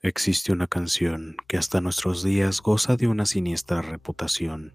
Existe una canción que hasta nuestros días goza de una siniestra reputación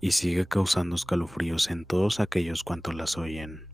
y sigue causando escalofríos en todos aquellos cuantos las oyen,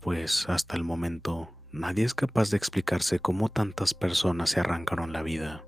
pues hasta el momento nadie es capaz de explicarse cómo tantas personas se arrancaron la vida.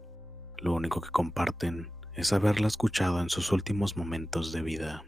Lo único que comparten es haberla escuchado en sus últimos momentos de vida.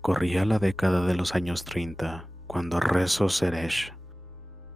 Corría la década de los años 30 cuando Rezo Seresh,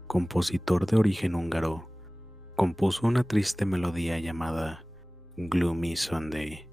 compositor de origen húngaro, compuso una triste melodía llamada Gloomy Sunday,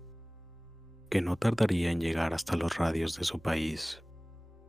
que no tardaría en llegar hasta los radios de su país.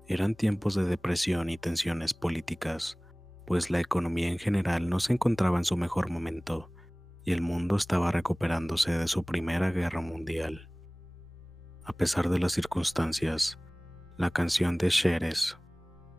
Eran tiempos de depresión y tensiones políticas, pues la economía en general no se encontraba en su mejor momento y el mundo estaba recuperándose de su primera guerra mundial. A pesar de las circunstancias, la canción de Sheres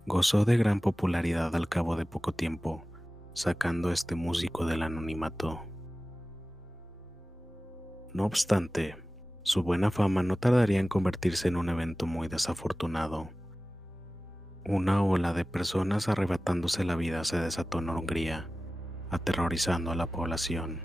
gozó de gran popularidad al cabo de poco tiempo sacando a este músico del anonimato. No obstante, su buena fama no tardaría en convertirse en un evento muy desafortunado. Una ola de personas arrebatándose la vida se desató en Hungría, aterrorizando a la población.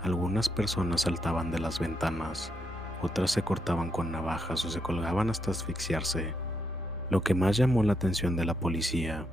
Algunas personas saltaban de las ventanas, otras se cortaban con navajas o se colgaban hasta asfixiarse. Lo que más llamó la atención de la policía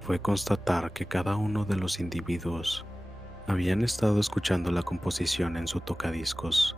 fue constatar que cada uno de los individuos habían estado escuchando la composición en su tocadiscos.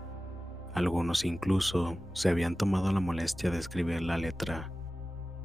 Algunos incluso se habían tomado la molestia de escribir la letra,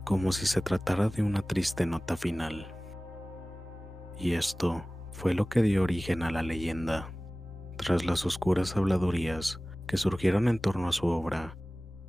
como si se tratara de una triste nota final. Y esto fue lo que dio origen a la leyenda. Tras las oscuras habladurías que surgieron en torno a su obra,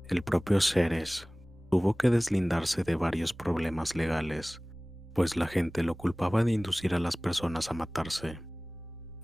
el propio Ceres tuvo que deslindarse de varios problemas legales pues la gente lo culpaba de inducir a las personas a matarse.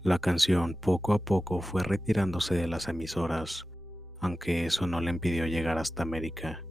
La canción poco a poco fue retirándose de las emisoras, aunque eso no le impidió llegar hasta América,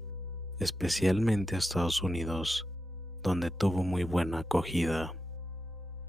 especialmente a Estados Unidos, donde tuvo muy buena acogida.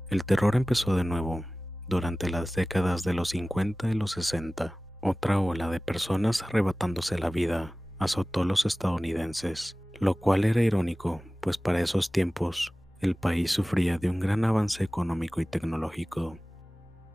El terror empezó de nuevo durante las décadas de los 50 y los 60. Otra ola de personas arrebatándose la vida azotó a los estadounidenses, lo cual era irónico, pues para esos tiempos el país sufría de un gran avance económico y tecnológico.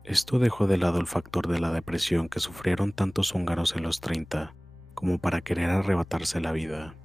Esto dejó de lado el factor de la depresión que sufrieron tantos húngaros en los 30 como para querer arrebatarse la vida.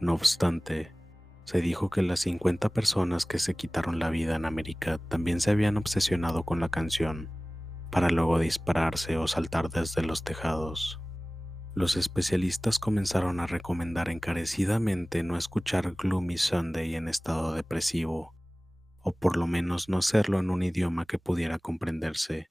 No obstante, se dijo que las 50 personas que se quitaron la vida en América también se habían obsesionado con la canción, para luego dispararse o saltar desde los tejados los especialistas comenzaron a recomendar encarecidamente no escuchar Gloomy Sunday en estado depresivo, o por lo menos no hacerlo en un idioma que pudiera comprenderse,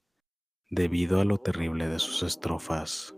debido a lo terrible de sus estrofas.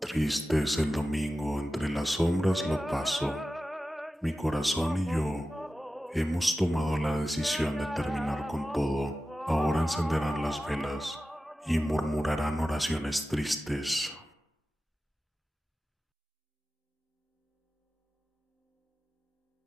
Triste es el domingo, entre las sombras lo paso. Mi corazón y yo hemos tomado la decisión de terminar con todo. Ahora encenderán las velas y murmurarán oraciones tristes.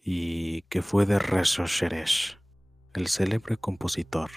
¿Y qué fue de Rezo Sheresh, el célebre compositor?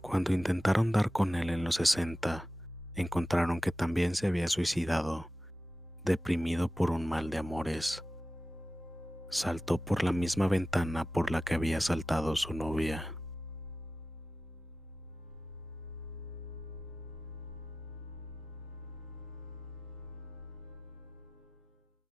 Cuando intentaron dar con él en los 60, encontraron que también se había suicidado, deprimido por un mal de amores. Saltó por la misma ventana por la que había saltado su novia.